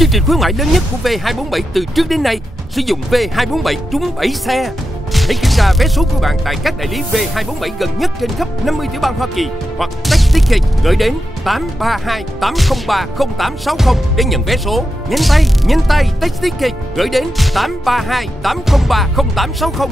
Chương trình khuyến mại lớn nhất của V247 từ trước đến nay Sử dụng V247 trúng 7 xe Hãy kiểm tra vé số của bạn tại các đại lý V247 gần nhất trên khắp 50 tiểu bang Hoa Kỳ hoặc text ticket gửi đến 832 803 0860 để nhận vé số. Nhanh tay, nhanh tay, text ticket gửi đến 832 803 0860.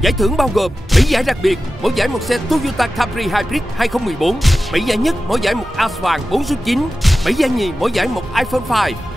Giải thưởng bao gồm 7 giải đặc biệt, mỗi giải một xe Toyota Camry Hybrid 2014, 7 giải nhất mỗi giải một Aswan 4 số 9, 7 giải nhì mỗi giải một iPhone 5.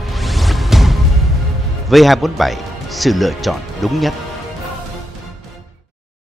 V247, sự lựa chọn đúng nhất.